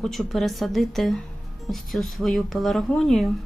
Хочу пересадити ось цю свою пеларгонію.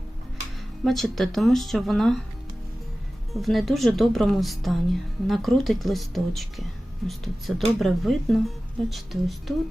Бачите, тому що вона в не дуже доброму стані. Вона крутить листочки. Ось тут це добре видно. Бачите, ось тут.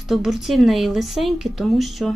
Стовбурці в неї лисенькі, тому що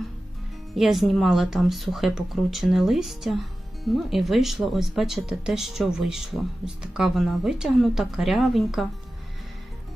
я знімала там сухе покручене листя. Ну і вийшло, ось бачите, те, що вийшло. Ось така вона витягнута, карявенька.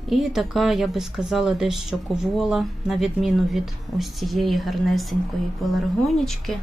І така, я би сказала, дещо ковола, на відміну від ось цієї гарнесенької пеларгонічки,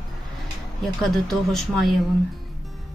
яка до того ж має вон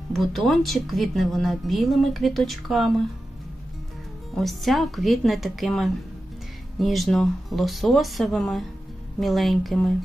бутончик, квітне вона білими квіточками. Ось ця квітне такими ніжно-лососовими, міленькими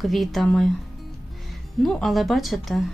квітами. Ну, але бачите,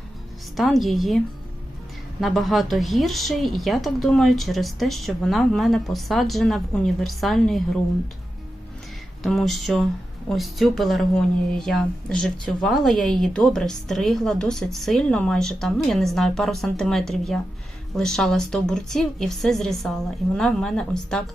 стан її набагато гірший, я так думаю, через те, що вона в мене посаджена в універсальний ґрунт. Тому що ось цю пеларгонію я живцювала, я її добре стригла, досить сильно, майже там, ну я не знаю, пару сантиметрів я лишала стовбурців і все зрізала. І вона в мене ось так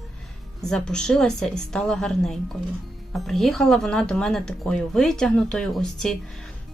запушилася і стала гарненькою. А приїхала вона до мене такою витягнутою, ось ці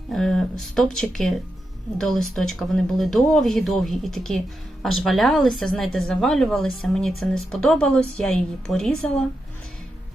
е, стопчики до листочка. Вони були довгі-довгі і такі аж валялися, знаєте, завалювалися. Мені це не сподобалось, я її порізала.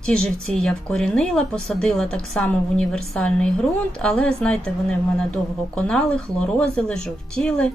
Ті живці я вкорінила, посадила так само в універсальний ґрунт, але, знаєте, вони в мене довго конали, хлорозили, жовтіли,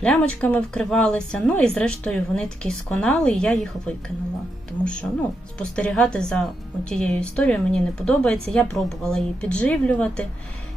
плямочками вкривалися. Ну і зрештою вони такі сконали, і я їх викинула. Тому що ну, спостерігати за тією історією мені не подобається. Я пробувала її підживлювати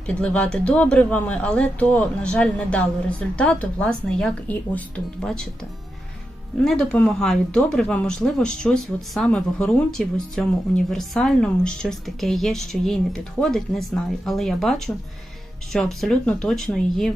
підливати добривами, але то, на жаль, не дало результату, власне, як і ось тут, бачите? Не допомагають добрива, можливо, щось от саме в ґрунті, в ось цьому універсальному, щось таке є, що їй не підходить, не знаю. Але я бачу, що абсолютно точно її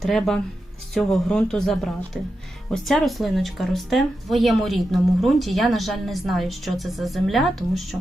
треба з цього ґрунту забрати. Ось ця рослиночка росте в своєму рідному ґрунті. Я, на жаль, не знаю, що це за земля, тому що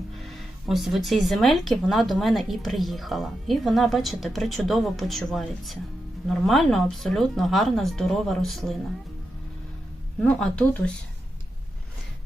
Ось в цій земельці вона до мене і приїхала. І вона, бачите, причудово почувається. Нормально, абсолютно гарна, здорова рослина. Ну, а тут ось,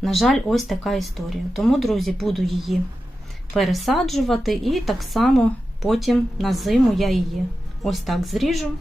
на жаль, ось така історія. Тому, друзі, буду її пересаджувати, і так само потім на зиму я її ось так зріжу,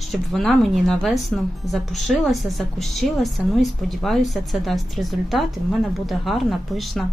щоб вона мені на весну запушилася, закущилася. Ну і сподіваюся, це дасть результат, і в мене буде гарна, пишна.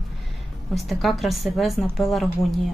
Ось така красивезна пеларгонія.